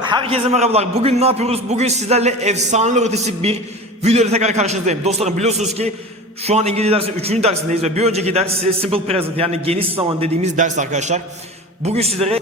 Herkese merhabalar. Bugün ne yapıyoruz? Bugün sizlerle efsane ötesi bir videoyla tekrar karşınızdayım. Dostlarım biliyorsunuz ki şu an İngilizce dersin 3. dersindeyiz ve bir önceki ders size simple present yani geniş zaman dediğimiz ders arkadaşlar. Bugün sizlere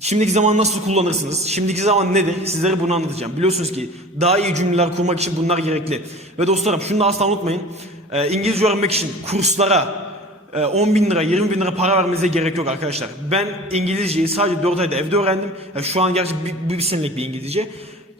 şimdiki zaman nasıl kullanırsınız? Şimdiki zaman nedir? Sizlere bunu anlatacağım. Biliyorsunuz ki daha iyi cümleler kurmak için bunlar gerekli. Ve dostlarım şunu da asla unutmayın. Ee, İngilizce öğrenmek için kurslara, 10 bin lira, 20 bin lira para vermenize gerek yok arkadaşlar. Ben İngilizceyi sadece 4 ayda evde öğrendim. Yani şu an gerçi bir, bir, senelik bir İngilizce.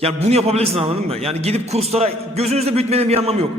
Yani bunu yapabilirsiniz anladın mı? Yani gidip kurslara gözünüzde büyütmenin bir anlamı yok.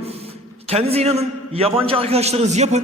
Kendinize inanın. Yabancı arkadaşlarınız yapın.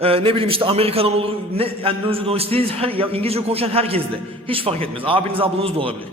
Ee, ne bileyim işte Amerika'dan olur, ne Endonezya'dan olur, istediğiniz her, ya İngilizce konuşan herkesle. Hiç fark etmez. Abiniz ablanız da olabilir.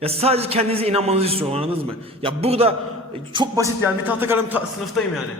Ya sadece kendinize inanmanızı istiyorum anladınız mı? Ya burada e, çok basit yani bir tahta kalem ta- sınıftayım yani.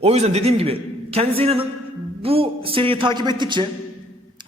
O yüzden dediğim gibi kendinize inanın. Bu seriyi takip ettikçe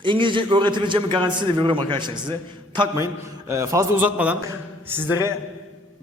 İngilizce öğretebileceğimi garantisini de veriyorum arkadaşlar size. Takmayın. Ee, fazla uzatmadan sizlere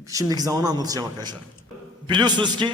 şimdiki zamanı anlatacağım arkadaşlar. Biliyorsunuz ki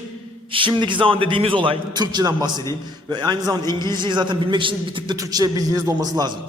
şimdiki zaman dediğimiz olay Türkçeden bahsedeyim ve aynı zamanda İngilizceyi zaten bilmek için bir tık da Türkçe bildiğiniz de olması lazım.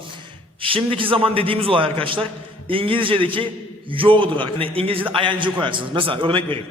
Şimdiki zaman dediğimiz olay arkadaşlar İngilizce'deki your'dur. Yani İngilizce'de ing koyarsınız. Mesela örnek vereyim.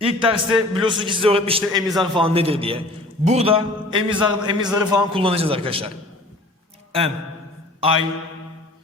İlk derste biliyorsunuz ki size öğretmiştim emizar falan nedir diye. Burada emizar, emizarı falan kullanacağız arkadaşlar. Am, I.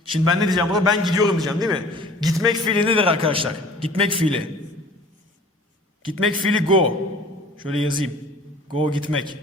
Şimdi ben ne diyeceğim burada? Ben gidiyorum diyeceğim değil mi? Gitmek fiili nedir arkadaşlar? Gitmek fiili. Gitmek fiili go. Şöyle yazayım. Go gitmek.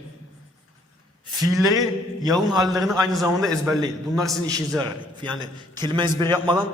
Fiilleri, yalın hallerini aynı zamanda ezberleyin. Bunlar sizin işinize yarar. Yani kelime ezberi yapmadan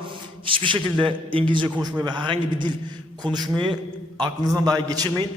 hiçbir şekilde İngilizce konuşmayı ve herhangi bir dil konuşmayı aklınızdan dahi geçirmeyin.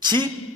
Ki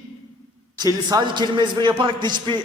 sadece kelime ezberi yaparak da hiçbir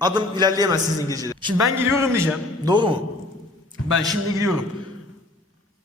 adım ilerleyemezsiniz İngilizce'de. Şimdi ben gidiyorum diyeceğim. Doğru mu? Ben şimdi gidiyorum.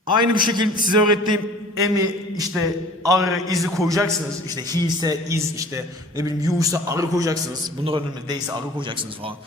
Aynı bir şekilde size öğrettiğim emi işte arı izi koyacaksınız. İşte he ise is işte ne bileyim you ise arı koyacaksınız. Bunlar önemli. They ise arı koyacaksınız falan.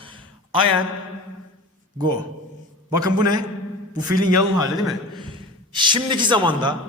I am go. Bakın bu ne? Bu fiilin yalın hali değil mi? Şimdiki zamanda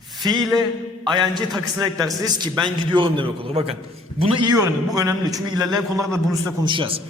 fiile ing takısını eklersiniz ki ben gidiyorum demek olur. Bakın bunu iyi öğrenin. Bu önemli. Çünkü ilerleyen konularda bunun üstüne konuşacağız.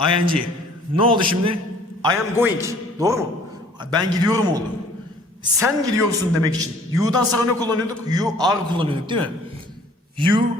ing. Ne oldu şimdi? I am going. Doğru mu? Ben gidiyorum oldu. Sen gidiyorsun demek için. You'dan sonra ne kullanıyorduk? You are kullanıyorduk değil mi? You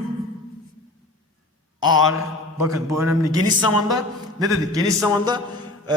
are. Bakın bu önemli. Geniş zamanda ne dedik? Geniş zamanda e,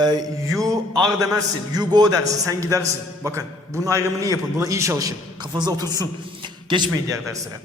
you are demezsin. You go dersin. Sen gidersin. Bakın bunun ayrımını yapın. Buna iyi çalışın. Kafanıza otursun. Geçmeyin diğer derslere.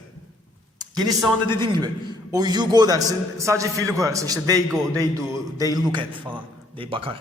Geniş zamanda dediğim gibi o you go dersin sadece fiili koyarsın işte they go, they do, they look at falan. They bakar.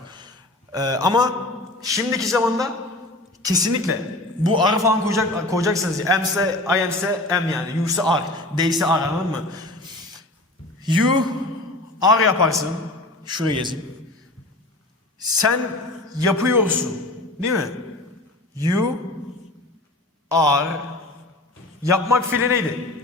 Ee, ama şimdiki zamanda kesinlikle bu are falan koyacak, koyacaksınız. Am ise I am ise am yani. You ise are. They ise are anladın mı? You are yaparsın. Şuraya yazayım. Sen yapıyorsun. Değil mi? You are yapmak fiili neydi?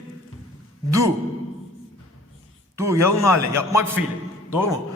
Do. Do yalın hali. Yapmak fiili. Doğru mu?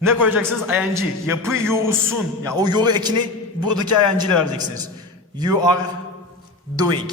Ne koyacaksınız? ing. Yapıyorsun. Ya yani o yoru ekini buradaki ing ile vereceksiniz. You are doing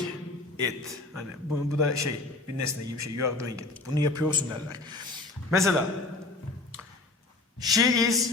it. Hani bu, bu da şey bir nesne gibi bir şey. You are doing it. Bunu yapıyorsun derler. Mesela she is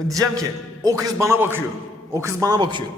diyeceğim ki o kız bana bakıyor. O kız bana bakıyor.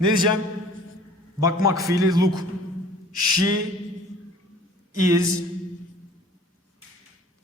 Ne diyeceğim? Bakmak fiili look. She is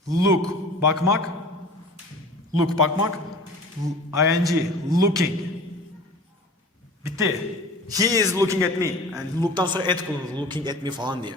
look bakmak look bakmak ing looking bitti he is looking at me yani look'tan sonra at kullanılır looking at me falan diye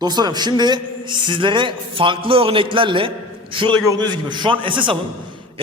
dostlarım şimdi sizlere farklı örneklerle şurada gördüğünüz gibi şu an SS alın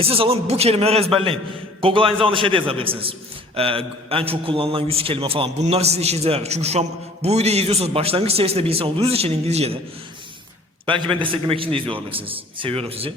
SS alın bu kelimeleri ezberleyin. Google aynı zamanda şey de yazabilirsiniz. Ee, en çok kullanılan 100 kelime falan. Bunlar sizin işinize yarar. Çünkü şu an bu videoyu izliyorsanız başlangıç seviyesinde bir insan olduğunuz için İngilizce'de belki beni desteklemek için de izliyor olabilirsiniz. Seviyorum sizi.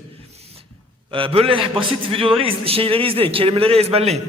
Ee, böyle basit videoları izle- şeyleri izleyin kelimeleri ezberleyin.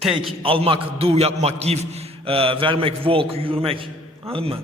Take almak do yapmak give e, vermek walk yürümek. Anladın mı?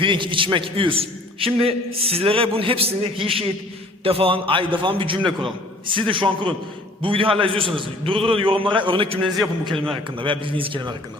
Drink içmek use. Şimdi sizlere bunun hepsini he she de falan I de falan bir cümle kuralım siz de şu an kurun bu videoyu hala izliyorsanız durdurun yorumlara örnek cümlenizi yapın bu kelimeler hakkında veya bildiğiniz kelimeler hakkında.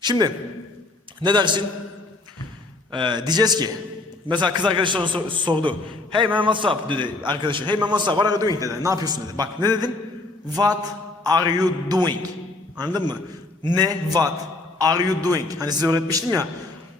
Şimdi ne dersin? Ee, diyeceğiz ki mesela kız arkadaşlarına sor- sordu. Hey man what's up dedi arkadaşı. Hey man what's up what are you doing dedi. Ne yapıyorsun dedi. Bak ne dedin? What are you doing? Anladın mı? Ne? What? Are you doing? Hani size öğretmiştim ya.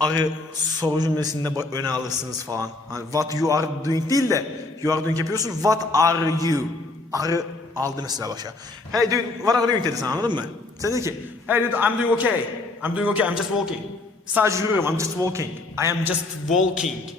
Are soru cümlesinde öne alırsınız falan. Hani what you are doing değil de you are doing yapıyorsun. What are you? Are aldı mesela başa. Hey dude, what are you doing dedi sana anladın mı? Sen dedi ki, hey dude, I'm doing okay. I'm doing okay, I'm just walking. Sadece yürüyorum, I'm just walking. I am just walking.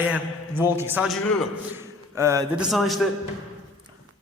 I am walking. Sadece yürüyorum. Ee, dedi sana işte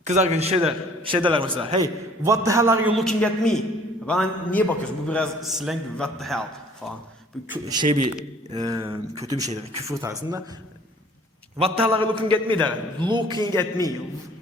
kız arkadaşı şey der, şey derler mesela. Hey, what the hell are you looking at me? Bana niye bakıyorsun? Bu biraz slang. What the hell falan. Şey bir e, kötü bir şeydir. Küfür tarzında. What the hell are you looking at me der. Looking at me.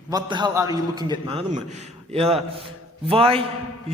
What the hell are you looking at me anladın mı? Ya da why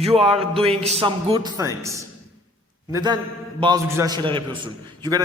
you are doing some good things. Neden bazı güzel şeyler yapıyorsun? You got a,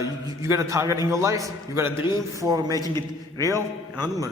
uh, you- you got a target in your life, you got a dream for making it real. Anladın mı?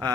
Uh,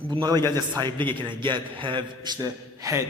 bunlara da geleceğiz. Sahiplik ekine. Get, have, işte had,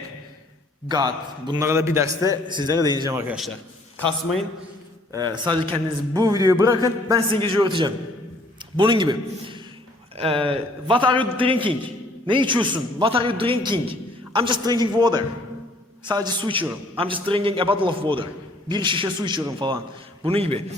got. Bunlara da bir derste sizlere değineceğim arkadaşlar. Kasmayın. Ee, sadece kendinizi bu videoyu bırakın. Ben size İngilizce öğreteceğim. Bunun gibi. Ee, what are you drinking? Ne içiyorsun? What are you drinking? I'm just drinking water. Sadece su içiyorum. I'm just drinking a bottle of water. Bir şişe su içiyorum falan. Bunun gibi.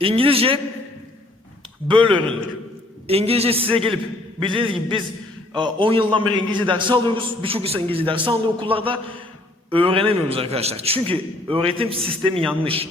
İngilizce böyle öğrenilir. İngilizce size gelip bildiğiniz gibi biz e, 10 yıldan beri İngilizce dersi alıyoruz. Birçok insan İngilizce dersi alıyor okullarda. Öğrenemiyoruz arkadaşlar. Çünkü öğretim sistemi yanlış.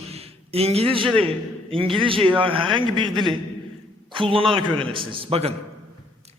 İngilizceleri, İngilizceyi ya herhangi bir dili kullanarak öğrenirsiniz. Bakın.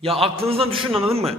Ya aklınızdan düşünün anladın mı?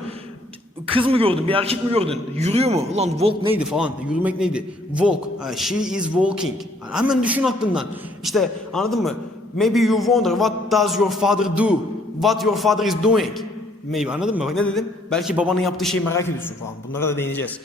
Kız mı gördün, bir erkek mi gördün? Yürüyor mu? Ulan walk neydi falan? Yürümek neydi? Walk. She is walking. Hemen düşün aklından. İşte anladın mı? Maybe you wonder what does your father do? What your father is doing? Maybe anladın mı? Ne dedim? Belki babanın yaptığı şeyi merak ediyorsun falan. Bunlara da değineceğiz.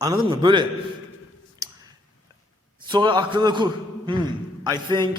Anladın mı? Böyle. Sonra aklına kur. Hmm, I think,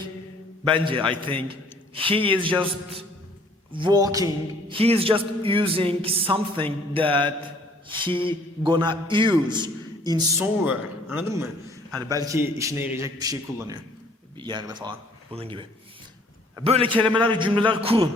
bence I think, he is just walking, he is just using something that he gonna use in somewhere. Anladın mı? Hani belki işine yarayacak bir şey kullanıyor. Bir yerde falan. Bunun gibi. Böyle kelimeler, cümleler kurun.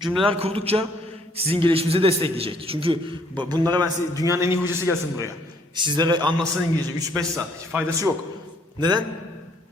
Cümleler kurdukça sizin gelişimizi destekleyecek. Çünkü bu- bunlara ben size, dünyanın en iyi hocası gelsin buraya. Sizlere anlatsın İngilizce 3-5 saat. Hiç faydası yok. Neden?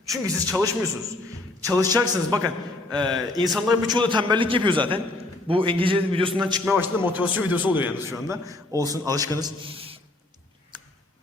Çünkü siz çalışmıyorsunuz. Çalışacaksınız. Bakın e, insanların birçoğu da tembellik yapıyor zaten. Bu İngilizce videosundan çıkmaya başladı. Motivasyon videosu oluyor yalnız şu anda. Olsun alışkanız.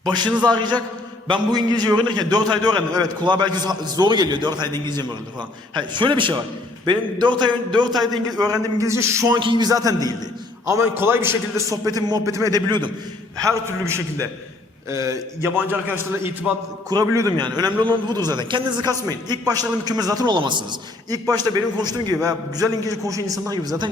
Başınız ağrıyacak. Ben bu İngilizce öğrenirken 4 ayda öğrendim. Evet kulağa belki zo- zor geliyor 4 ayda İngilizce mi öğrendim falan. Ha, şöyle bir şey var. Benim 4 ay ön- 4 ayda İngiliz, öğrendiğim İngilizce şu anki gibi zaten değildi. Ama kolay bir şekilde sohbetimi muhabbetimi edebiliyordum. Her türlü bir şekilde e, yabancı arkadaşlarla irtibat kurabiliyordum yani. Önemli olan budur zaten. Kendinizi kasmayın. İlk başlarda mükemmel zaten olamazsınız. İlk başta benim konuştuğum gibi veya güzel İngilizce konuşan insanlar gibi zaten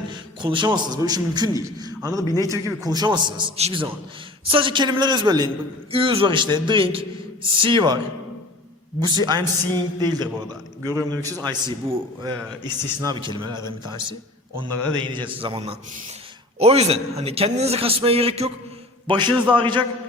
konuşamazsınız. Böyle bir şey mümkün değil. Anladın mı? Bir native gibi konuşamazsınız. Hiçbir zaman. Sadece kelimeleri ezberleyin. Use var işte. Drink. See var. Bu see, I am seeing değildir bu arada. Görüyorum demek istiyorsun. I see. Bu e, istisna bir kelimelerden bir tanesi. Onlara da değineceğiz zamanla. O yüzden hani kendinizi kasmaya gerek yok. Başınız da ağrıyacak.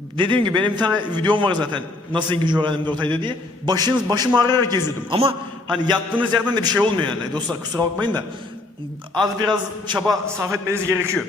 Dediğim gibi benim bir tane videom var zaten. Nasıl İngilizce öğrendim 4 ayda diye. Başınız, başım ağrıyarak geziyordum. Ama hani yattığınız yerden de bir şey olmuyor yani. Dostlar kusura bakmayın da. Az biraz çaba sarf etmeniz gerekiyor.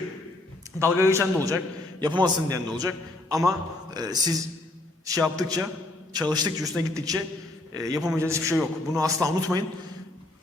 Dalga geçen de olacak. Yapamazsın diyen de olacak. Ama e, siz şey yaptıkça, çalıştıkça, üstüne gittikçe e, yapamayacağınız hiçbir şey yok. Bunu asla unutmayın.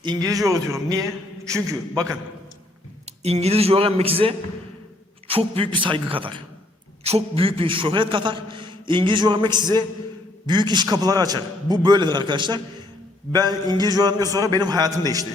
İngilizce öğretiyorum. Niye? Çünkü bakın İngilizce öğrenmek size çok büyük bir saygı katar. Çok büyük bir şöhret katar. İngilizce öğrenmek size büyük iş kapıları açar. Bu böyledir arkadaşlar. Ben İngilizce öğrendikten sonra benim hayatım değişti.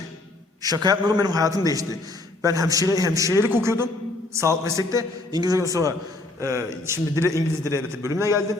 Şaka yapmıyorum benim hayatım değişti. Ben hemşire, hemşirelik okuyordum. Sağlık meslekte. İngilizceden sonra e, şimdi dile, İngiliz Dili Edebiyatı bölümüne geldim.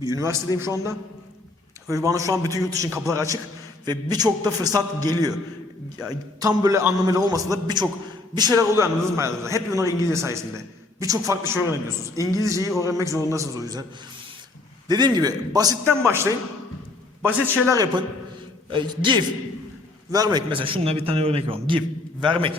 Bir üniversitedeyim şu anda. Ve bana şu an bütün yurt dışı kapılar açık. Ve birçok da fırsat geliyor. Ya, tam böyle anlamıyla olmasa da birçok bir şeyler oluyor anladınız mı hayatınızda? Hep bunlar İngilizce sayesinde. Birçok farklı şey öğreniyorsunuz. İngilizceyi öğrenmek zorundasınız o yüzden. Dediğim gibi basitten başlayın. Basit şeyler yapın. E, give. Vermek. Mesela şununla bir tane örnek verelim. Give. Vermek.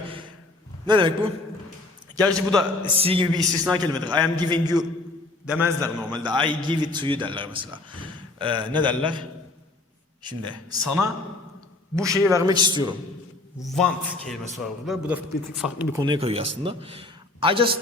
Ne demek bu? Gerçi bu da C gibi bir istisna kelimedir. I am giving you demezler normalde. I give it to you derler mesela. E, ne derler? Şimdi sana bu şeyi vermek istiyorum. Want kelimesi var burada. Bu da bir tık farklı bir konuya kayıyor aslında. I just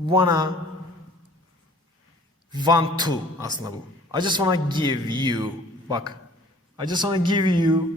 wanna want to aslında bu. I just wanna give you. Bak. I just wanna give you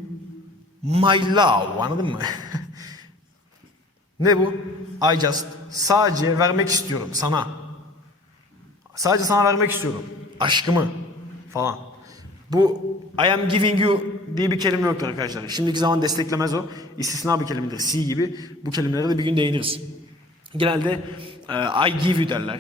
my love. Anladın mı? ne bu? I just. Sadece vermek istiyorum sana. Sadece sana vermek istiyorum. Aşkımı falan. Bu I am giving you diye bir kelime yoktur arkadaşlar. Şimdiki zaman desteklemez o. İstisna bir kelimedir. See gibi. Bu kelimelere de bir gün değiniriz. Genelde I give you derler.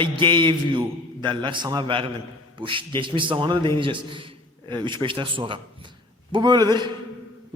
I gave you derler. Sana verdim. Bu geçmiş zamana da değineceğiz. E, 3-5 ders sonra. Bu böyledir.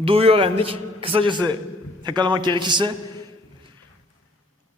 Do'yu öğrendik. Kısacası tekrarlamak gerekirse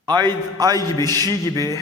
I, I gibi, she gibi,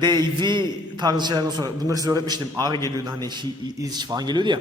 they, we tarzı şeylerden sonra bunları size öğretmiştim. Are geliyordu hani she, is falan geliyordu ya.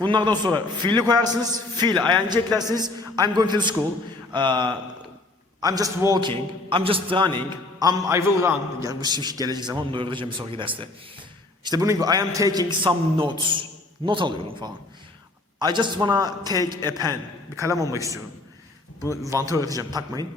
Bunlardan sonra fiili koyarsınız. Fiil, ing eklersiniz. I'm going to the school. Uh, I'm just walking. I'm just running. I'm, I will run. Yani bu şey gelecek zaman onu öğreteceğim bir sonraki derste. İşte bunun gibi I am taking some notes. Not alıyorum falan. I just wanna take a pen. Bir kalem almak istiyorum. Bu vantı öğreteceğim takmayın.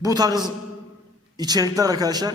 Bu tarz içerikler arkadaşlar.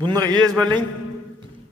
Bunları iyi ezberleyin.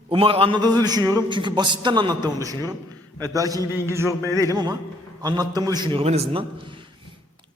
Umarım anladığınızı düşünüyorum. Çünkü basitten anlattığımı düşünüyorum. Evet belki iyi bir İngilizce öğretmeni değilim ama anlattığımı düşünüyorum en azından.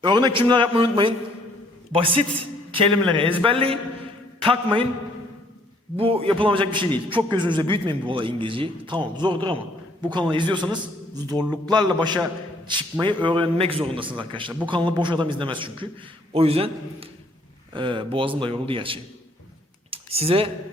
Örnek cümleler yapmayı unutmayın. Basit kelimeleri ezberleyin. Takmayın. Bu yapılamayacak bir şey değil. Çok gözünüzde büyütmeyin bu olay İngilizceyi. Tamam zordur ama bu kanalı izliyorsanız zorluklarla başa çıkmayı öğrenmek zorundasınız arkadaşlar. Bu kanalı boş adam izlemez çünkü. O yüzden e, boğazım da yoruldu gerçi. Size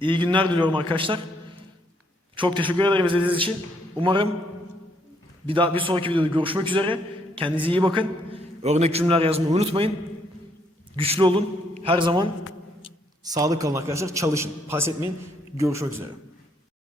iyi günler diliyorum arkadaşlar. Çok teşekkür ederim izlediğiniz için. Umarım bir daha bir sonraki videoda görüşmek üzere. Kendinize iyi bakın. Örnek cümleler yazmayı unutmayın. Güçlü olun. Her zaman Sağlık kalın arkadaşlar. Çalışın. Pes etmeyin. Görüşmek üzere.